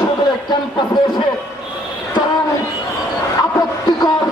বিশ্ববিদ্যালয়ের ক্যাম্পাসে এসে তারা আপত্তিকর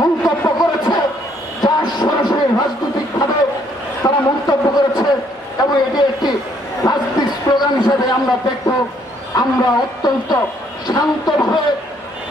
মন্তব্য করেছে, যা সরাসরি রাজনৈতিকভাবে তারা মন্তব্য করেছে, এবং এটি একটি রাজনৈতিক স্লোগান হিসেবে আমরা দেখব। আমরা অত্যন্ত শান্তভাবে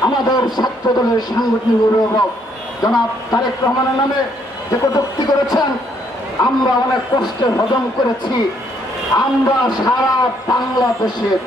আমাদের ছাত্র দলের সাংগঠনিক অভিভাবক জনাব তারেক রহমানের নামে যে কটুক্তি করেছেন, আমরা অনেক কষ্টে হজম করেছি। আমরা সারা বাংলাদেশের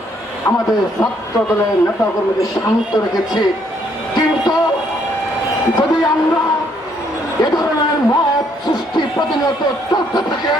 আমাদের ছাত্র দলের নেতাকর্মীদের শান্ত রেখেছি। কিন্তু যদি আমরা এ ধরনের মত সৃষ্টি প্রতিনিয়ত চলতে থাকে,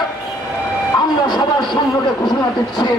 আমরা সবার সম্মুখে ঘোষণা দিচ্ছি,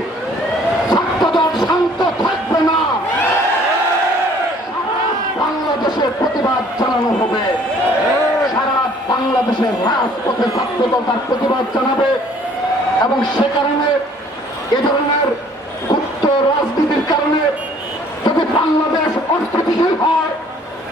ছাত্রদল শান্ত থাকবে না। সারা বাংলাদেশের প্রতিবাদ জানানো হবে। সারা বাংলাদেশের রাজপথে ছাত্রদল তার প্রতিবাদ জানাবে। এবং সে কারণে এ ধরনের গুপ্ত রাজনীতির কারণে যদি বাংলাদেশ অস্থিতিশীল হয়,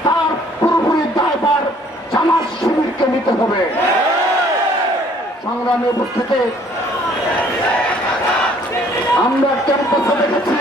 তার পুরোপুরি দায়ভার জামাত শিবিরকে নিতে হবে। সংগ্রামে উপস্থিতি আমরা ক্যাম্পাসে দেখেছি,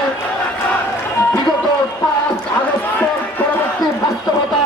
বিগত পাঁচ আগস্টের পরবর্তী বাস্তবতা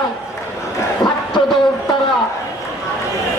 ছাত্রদল তারা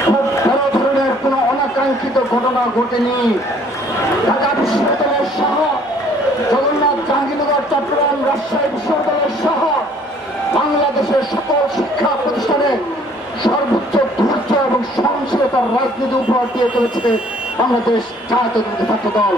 খুব বড় ধরনের কোন অনাকাঙ্ক্ষিত ঘটনা ঘটেনি ঢাকা বিশ্ববিদ্যালয়ের সহ জগন্নাথ জাহাঙ্গীরনগর চট্টগ্রাম রাজশাহী বিশ্ববিদ্যালয়ের সহ বাংলাদেশের সকল শিক্ষা প্রতিষ্ঠানে সর্বোচ্চ ধৈর্য এবং সহনশীলতার রাজনীতি উপহার দিয়ে চলেছে বাংলাদেশ জাতীয় ছাত্র দল।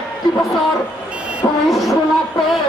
একটি বছর কোন ইস্যু না পেয়ে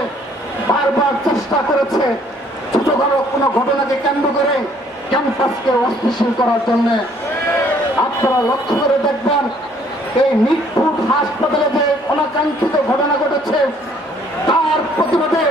বারবার চেষ্টা করেছে ছোটখাটো কোনো ঘটনাকে কেন্দ্র করে ক্যাম্পাসকে অস্থিতিশীল করার জন্য। আপনারা লক্ষ্য করে দেখবেন, এই মিটফুট হাসপাতালে যে অনাকাঙ্ক্ষিত ঘটনা ঘটেছে তার প্রতিবাদে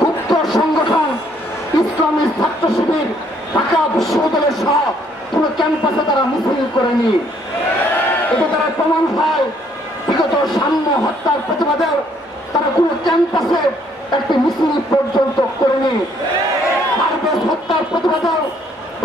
গুপ্ত সংগঠন ইসলামী ছাত্র ঢাকা বিশ্ববিদ্যালয় সহ কোন ক্যাম্পাসে তারা মিছিল করেনি। এটা তারা প্রমাণ হয়, বিগত সাম্য হত্যার প্রতিবাদে তারা কোন ক্যাম্পাসে একটি মিছিল পর্যন্ত করেনি। পারভেজ হত্যার প্রতিবাদেও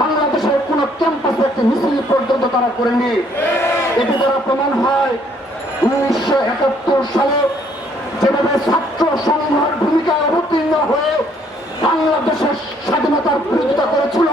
বাংলাদেশের কোন ক্যাম্পাসে একটি মিছিল পর্যন্ত তারা করেনি। এটি দ্বারা প্রমাণ হয়, উনিশশো একাত্তর সালে যেভাবে ছাত্র সংঘের ভূমিকায় অবতীর্ণ হয়ে বাংলাদেশের স্বাধীনতার বিরোধিতা করেছিল,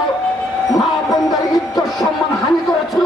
মা বোনদের ইজ্জত সম্মান হানি করেছিল,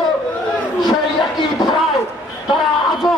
সেই একই ধারায় তারা আজও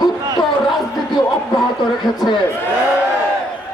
গুপ্ত রাজনীতি অব্যাহত রেখেছে।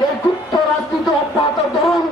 এই গুপ্ত রাজনীতি অব্যাহত ধরুন,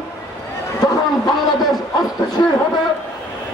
যখন বাংলাদেশ অস্থিতিশীল হবে,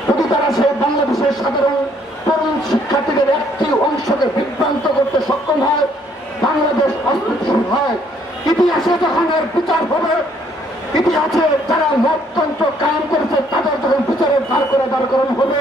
যদি তারা সেই বাংলাদেশের সাধারণ তরুণ শিক্ষার্থীদের একটি অংশকে বিভ্রান্ত করতে সক্ষম হয়, বাংলাদেশ অস্থিতিশীল হয়। ইতিহাসে যখন এর বিচার হবে, ইতিহাসে যারা মততন্ত্র দাঁড় করে দাঁড় করানো হবে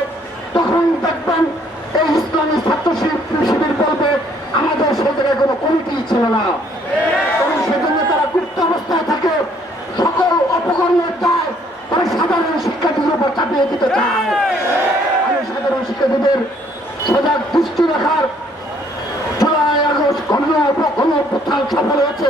তখন দেখবেন এই ইসলামী ছাত্র শিবির শিবির বলবে আমাদের সে জায়গায় কোনো কমিটি ছিল না। এবং সেজন্য তারা গুপ্ত অবস্থায় থাকে, সকল অপকর্মের দায় তারা সাধারণ শিক্ষার্থীদের উপর চাপিয়ে দিতে চায়। আমি সাধারণ শিক্ষার্থীদের সজাগ দৃষ্টি রাখার জুলাই, আগস্ট গণ গণ অভ্যুত্থান সফল হয়েছে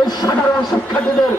এই সাধারণ শিক্ষার্থীদের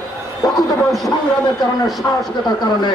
অকুতভয় সংগ্রামের কারণে, সাহসিকতার কারণে।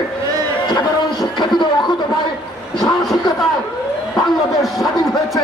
সাধারণ শিক্ষার্থীদের অকুতভয় সাহসিকতায় বাংলাদেশ স্বাধীন হয়েছে।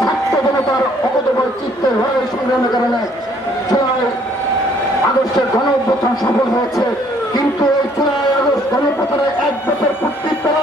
ছাত্র জনতার অকুতভয় চিত্তে লড়াই সংগ্রামের কারণে। জুলাই আগস্টের গণ অভ্যুত্থান সফল হয়েছে। কিন্তু এই জুলাই আগস্ট গণ এক বছর পূর্তি পেল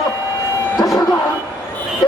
দেশগণ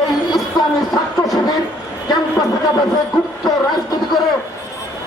এই ইসলামী ছাত্র শিবির ক্যাম্পাসে ক্যাম্পাসে গুপ্ত রাজনীতি করে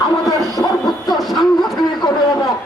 আমাদের সর্বোচ্চ সাংগঠনিক অভিভাবক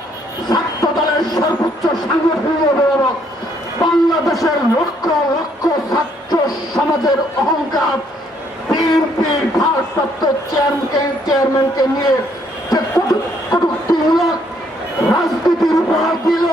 ছাত্র দলের সর্বোচ্চ সাংগঠনিক অভিভাবক চেয়ারম্যানকে নিয়ে যে কটু- কটূক্তিমূলক রাজনীতির উপহার দিল,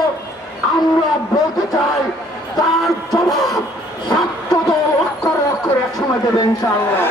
আমরা বলতে চাই তার জবাব ছাত্রদল অক্ষরে অক্ষরে এক সময় দেবে ইনশাআল্লাহ।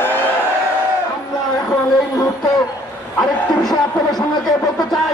আমরা এখন এই মুহূর্তে আরেকটি বিষয় আপনাদের সঙ্গে বলতে চাই।